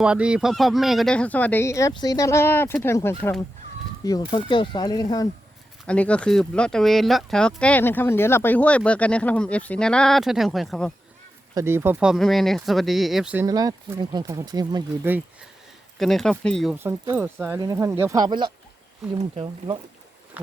สวัสดีพ่อพ่อแม่ก็ได้ครับสวัสดีเอฟซีนะล่ะที่ทางคนครับอยู่ท่องเที่ยวสายเลยนะครับอันนี้ก็คือลาะตเวนเลาะแถวแก้นะครับเดี๋ยวเราไปห้วยเบิกกันนะครับผมเอฟซีนะล่ะที่ทางคนครับสวัสดีพ่อพ่อแม่แม่เนี่ยสวัสดีเอฟซีนะล่ะที่ทางคนครับที่มาอยู่ด้วยกันนะครับที่อยู่ท่องเที่ยวสายเลยนะครับเดี๋ยวพาไปละยิมแถวลาะ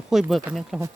ห้วยเบิกกันนะครับผม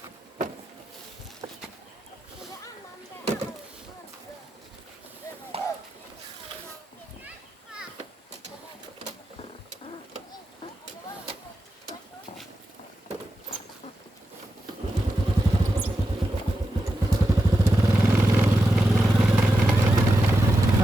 ไป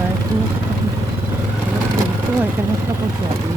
ช่วยกันนะครับผมสวัสดี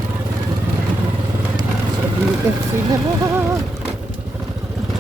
สวัสดี เอฟซีนะ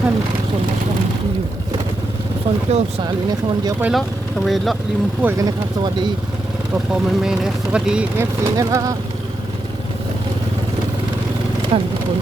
ท่านผู้ชมนที่อยู่ซนเจ้าสาลีนะครับวันเดียวไปเลาะตะเวนเลาะริมห้วยกันนะครับ สวัสดีพ่อพอแม่แม่นะสวัสดีเอฟซีนะครับท่านทุกคน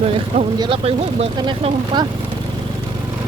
ด้วยนะครับวันเดียวเราไปห้วยเบิกกันนะครับผมป้า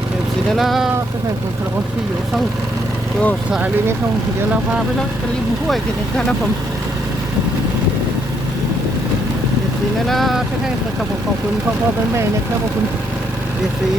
เอฟซีนะครับท่านผู้ชมที่อยู่ซ่องโอ้สาลยนี่ครับเดี๋ยวเราพาไปแล้วจะริมห้วยกันนะครับผมเดี๋ยวสีนะนะท่านให้ครับขอบคุณพ่อพ่อแม่แม่นะครับขอบคุณเดี๋ยวสี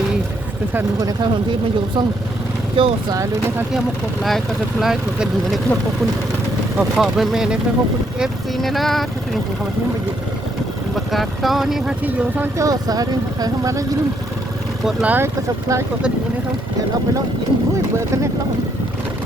ทุกท่านทุกคนนะครับคนที่มาอยู่ช่องโจ้สายเลยนะครับที่มากดไลค์กดซับสไครต์กดกระดิ่งนะครับขอบคุณพ่อพ่อแม่แม่นะครับขอบคุณเอฟซีนะนะที่เป็นผู้เข้ามาที่มาอยู่ประกาศตอนนี้ครับที่อยู่ช่องโจ้สายเลยใครเข้ามาแล้วย่าลืมกดไลค์กดซับสไครต์กดกระดิ่งนะครับเดี๋ยวเราไปเล่าะริมห้วยเบิกกันนะครับ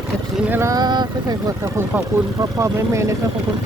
เจ็บสีนี่ละที่ใครขอบคุณขอบคุณพ่อพ่อแม่แม่นะครับขอบคุณ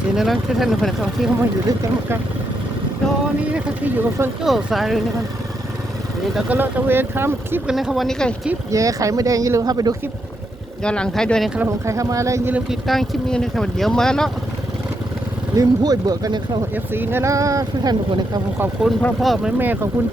สีนี่ละที่ท่านคนที่เขามาอยู่ด้วยกันกันตอนนี้นะครับที่อยู่กับต้นโจ้สายเลยนะครับนี่เราก็เลาะตะเวนทำคลิปกันนะครับวันนี้ก็คลิปแย่ไข่ไม่แดงอย่าลืมเข้าไปดูคลิปย้อนหลังใครด้วยนะครับผมใครเข้ามาแล้วอย่าลืมติดตามคลิปนี้นะครับเดี๋ยวมาแล้วลืมพูดเบิกกันนะครับเอฟซีนี่ละทุกท่านทุกคนนะครับผมขอบคุณพ่อพ่อแม่แม่ขอบคุณ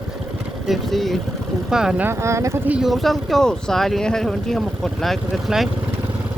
เอฟซีคุณป้านะอานะครับที่อยู่กับช่องโจ้สายเลยนะครับวันที่เขามากดไลค์กดติดตาม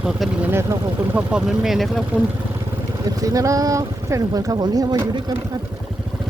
กดกระดิ่งนะครับขอบคุณพ่อพ่อแม่แม่นะครับคุณ เอฟซีนะครับแฟนคนครับผมที่มาอยู่ด้วยกันครับ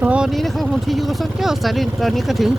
ตอนนี้นะครับผมที่อยู่กับช่องโจ้สายเลยตอนนี้ก็ถึง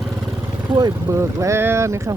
ห้วยเบิกแล้วนะครับ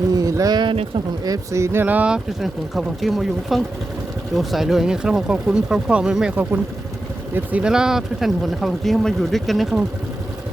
นี่แล้วนะครับผมเอฟซีนี่ยละที่แฟนของเขาผมที่มาอยู่กับช่องโจ้สายเลยนะครับผมขอบคุณพ่อพ่อแม่แม่ขอบคุณเอฟซีนี่ยละทุกท่านคนนะครับผมที่มาอยู่ด้วยกันนะครับ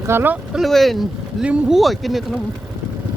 กาเลาะบริเวณริมห้วยกันนี่ยครับ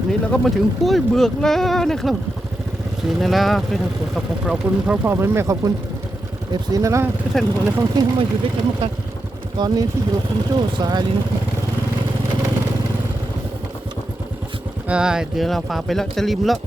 นี่เราก็มาถึงห้วยเบือกแล้วนะครับสีนั่นละที่ทางผมขอบคุณขอบคุณพ่อพ่อแม่แม่ขอบคุณ เอฟซีนั่นละที่ท่านคนในท้องที่ข้ามาอยู่ด้วยกันมากันตอนนี้ที่อยู่คุณโจ้สายนี่นเดี๋ยวเราพาไปแล้วจะริมแล้ว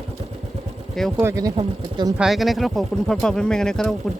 เที่ยวห้วยกันนี่ครับจนภัยกันนะครับขอบคุณพ่อพ่อแม่แม่กันนะครับขอบคุณ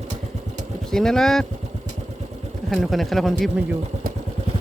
เอฟซีนั่นละท่านคนในครับผมที่มาอยู่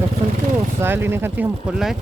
กับคนโจ้สายลยนะครับที่ทำกดไลค์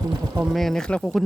คุณพ่ อพ่อแม่นะครับขอบคุณ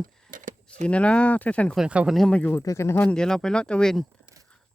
สีนาราที่ท่านคนครับวันนี้มาอยู่ด้วยกันนะครับเดี๋ยวเราไปเลาะตะเวน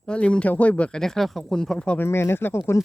เลาะริมแถวห้วยเบิกกันนะครับขอบคุณพ่อพ่อแม่แม่นะครับขอบคุณ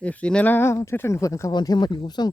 เอฟซีนาราที่ท่านคนครับวันที่มาอยู่ส่ง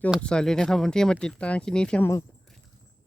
โจ้สายเลยนะครับวันที่มาติดตามคลิปนี้ที่มา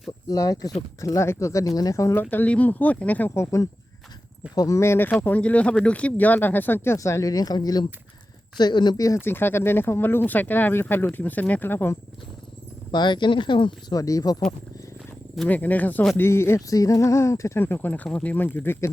กดไลค์กระสุดไลค์กดกระดิ่งกันนะครับเลาะตะริมห้วยนะครับขอบคุณผมแม่นะครับผมอย่าลืมเข้าไปดูคลิปย้อนหลังให้ซ่อนเจ้าสายเลยนะครับอย่าลืมซื้ออุณหภูมิสินค้ากันด้วยนะครับมาลุงใส่กระดาษผลิตภัณฑ์ดูทีมเส้นนะครับผม ไปกันนะครับผมสวัสดีพ่อพ่อแม่กันนะครับสวัสดีเอฟซีนะนะท่านทุกคนนะครับวันนี้มันอยู่ด้วยกัน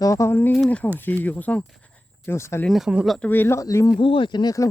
ตอนนี้นะครับชีอยู่ซ่องเจ้าสาลยนะครับเลาะตะเวนเลาะริมห้วยกันนะครับ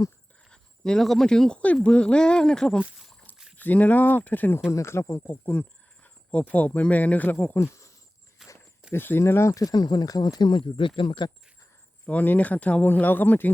นี่เราก็มาถึงห้วยเบิกแล้วนะครับ ผมสีนะลอกทุกท่านทุกคนนะครับ ผมขอบคุณพ่อพ่อแม่แม่นะครับขอบคุณเป็นสีน่ารักที่ท่านคนนะครับที่มาอยู่ด้วยกันมากันตอนนี้นะครับชาววงเราก็มาถึง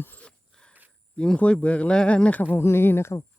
ยิงห้วยเบิกแล้วนะครับผมนี่นะครับ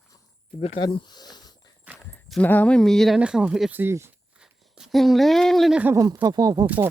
จะเป็นการน้ำไม่มีแล้วนะครับเอฟซีแห้งแรงเลยนะครับ ผมพ่อพ่อพ่อพ่อ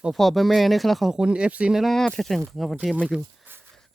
พ่อพ่อแม่แม่นะครับขอบคุณเอฟซีน่ารักที่ท่านครับที่มาอยู่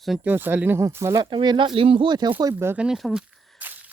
สนโจสายลินนะครับมาละตะเวนละริมห้วยแถวห้วยเบิกกันนะครับ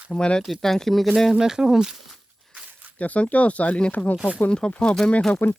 ทำมาแล้วติดตามคลิปนี้กันเลยนะครับผมจากสนโจสายลินนะครับผมขอบคุณพ่อพ่อแม่แม่ขอบคุณ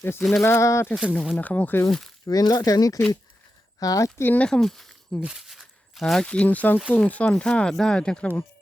เดี๋ยวสินะละเทศนนนะครับผมคือเวนลาะแถวนี้คือ หากินนะครับหากินซ่อนกุ้งซ่อนท่าได้นะครับผม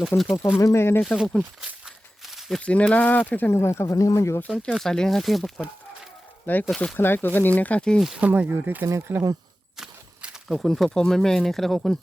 ขอบคุณพ่อพ่อแม่แม่กันด้วยครับขอบคุณเอฟซีนละเทศนนครับวันนี้มันอยู่กับส้นแก้วสายเลี้ยงครับที่ปรากฏไลค์กดสุขไลค์กดกระดิ่งนะครับที่เข้ามาอยู่ด้วยกันนะครับผมขอบคุณพ่อพ่อแม่แม่นะครับขอบคุณ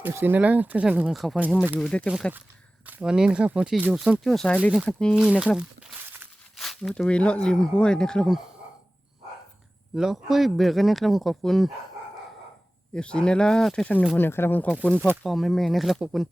เอฟซีนั่นแหละท่านทุกคนเขาฟังที่มาอยู่ด้วยกันครับตอนนี้นะครับผมที่อยู่ซ่องโจ้สายเลยนะครับนี่นะครับรถตระเวนเลาะริมห้วยนะครับผมเลาะห้วยเบื่อกันนะครับผมขอบคุณ เอฟซีนั่นละท่านทุกคนนะครับผมขอบคุณพ่อพ่อแม่แม่นะครับขอบคุณ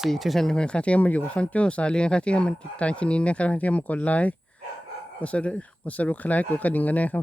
สี่ท่านทุกคนครับที่มาอยู่กับซ่องโจ้สายเลยนครับที่มาติดตามคลิปนี้นะครับที่มากดไลค์กดสรุปกดสรุปคล้ายกดกระดิ่งกันนะครับ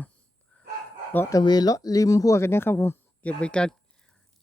เลาะตะเวนเลาะริมห้วกันนะครับผมเก็บไว้การ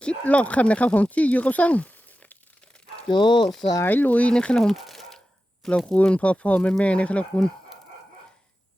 คลิปลอกคำนะครับ ผมที่อยู่กับซ่องโจสายลุยนะครับผมเราคุณพ่อพ่อแม่แม่นะครับคุณ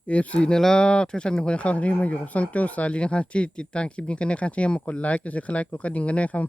เอฟซีนะล่ะทุกท่านทุกคนนะครับที่มาอยู่กับซ่องโจสายลุยนะครับที่ติดตามคลิปนี้กันนะครับที่มากดไลค์กดแชร์ไลค์กดกระดิ่งกันนะครับ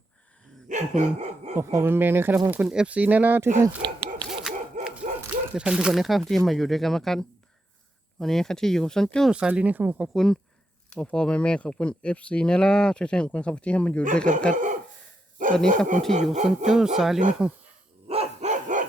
ขอบคุณพ่อพ่อแม่แม่นะครับขอบคุณเอฟซีนะล่ะทุกท่านทุกท่านทุกคนนะครับที่มาอยู่ด้วยกันมากันวันนี้ครับที่อยู่กับซ่องโจสายลุยนะครับขอบคุณพ่อพ่อแม่แม่ขอบคุณ FC นะล่ะช่วยแทนคนครับที่ให้มันอยู่ด้วยกันครับตอนนี้ครับผมที่อยู่ซุนเจอร์สายลินะครับ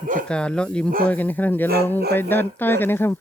บรรยากาศเลาะริมห้วยกันนะครับเดี๋ยวเราลงไปด้านใต้กันนะครับ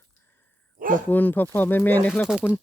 ขอบคุณพ่อพ่อแม่แม่นะครับขอบคุณ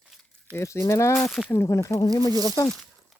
FC นะล่ะช่วยแทนทุกคนนะครับผมที่มาอยู่กับซ่อง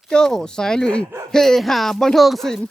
โจ้สายลุยเฮฮาบันเทิงศิลป์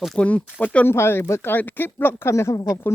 ขอบคุณปจนภัยเบิร์กายคลิปล็อกคำนะครับขอบคุณ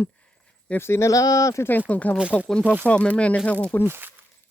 FC นะล่ะช่แทนคนครับผมขอบคุณพ่อพ่อแม่แม่นะครับขอบคุณ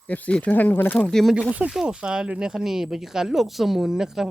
เอฟซีทุกท่านทุกคนนะครับที่มันอยู่กับโซโจซายเลยในคันนี้บรรยากาศโลกสมุนนะครับ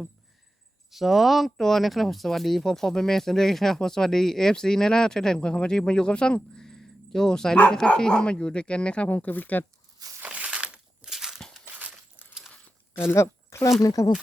สองตัวนะครับ สวัสดีพ่อพ่อแม่แม่สวัสดีครับสวัสดีเอฟซีนะล่ะทุกท่านทุกคนครับที่มาอยู่กับซ่อง โจสายเลยนะครับที่เข้ามาอยู่ด้วยกันนะครับ ผมคือวิกัดกันแล้วคลั่นะครับผม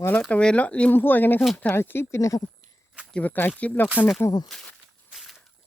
มาแล้วตะเวนเลาะริมห้วยกันนะครับถ่ายคลิปกันนะครับกบกายคลิปแล้วกันนะครับผม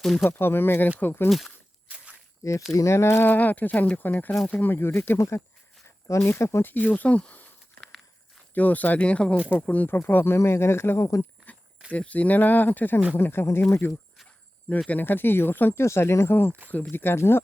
คุณพ่อพ่อแม่แม่กันขอบคุณเอฟซีนะล่ะทุกท่านทุกคนนะครับที่มาอยู่ด้วยกันเหมือนกันตอนนี้ครับผมที่อยู่ส่งโจสายดีนะครับผมขอบคุณพ่อๆแม่ๆกันนะครับขอบคุณเอฟซีนะล่ะทุกท่านทุกคนนะครับที่มาอยู่ โดยกันนะครับที่อยู่กับส่งโจสายดีนะครับคือพิธีการแล้ว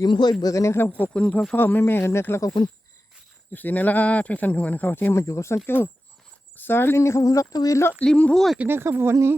ยิ้มห้วยเบิกกันนะครับขอบคุณพ่อๆแม่ๆกันนะครับขอบคุณเอฟซีนะล่ะทุกท่านทุกคนนะครับที่มาอยู่กับส่งโจสายดีนะครับล็อกตะเวนเลาะริมห้วยกันนะครับวันนี้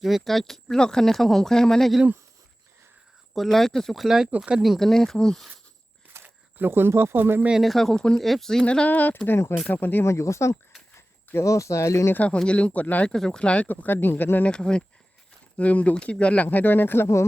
อยู่ในการคลิปล็อกกันนะครับผมใครมาแล้วอย่าลืมกดไลค์กด subscribe กดกระดิ่งกันนะครับผมขอบคุณพ่อพ่อแม่แม่นะครับขอบคุณเอฟซีนะล่ะทุกท่านทุกคนครับคนที่มาอยู่ก็ฟังเดี๋ยวสายลืมนะครับผมอย่าลืมกดไลค์กด subscribe กดกระดิ่งกันด้วยนะครับผม ลืมดูคลิปย้อนหลังให้ด้วยนะครับผม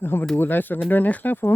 เรามาดูไลฟ์สดกันด้วยนะครับผม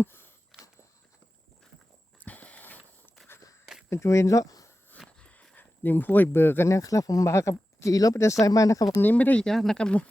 เป็นจุนเลาะริมห้วยเบิกกันนะครับผมมากับกี่รถมอเตอร์ไซค์มานะครับวันนี้ไม่ได้ยากนะครับผม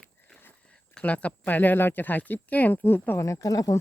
ครับกลับไปแล้วเราจะถ่ายคลิปแกล้งต่อนะครับผม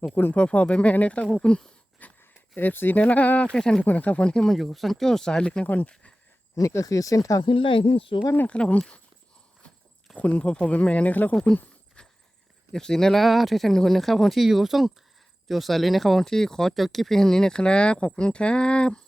ขอบคุณพ่อพ่อแม่แม่นะครับขอบคุณเอฟซีนะล่ะที่ท่านทุกคนนะครับคนที่มาอยู่ซันโจ้สายเล็กนะคนนี่ก็คือเส้นทางขึ้นไล่ขึ้นสวนนะครับผม คุณพอพ่อแม่แม่นะครับขอบคุณเอฟซีนะล่ะที่ท่านคนนะครับคนที่อยู่กับซ่องโจ้สายเลยนะครับคนที่ขอจบคลิปเพียงนี้นะครับขอบคุณครับ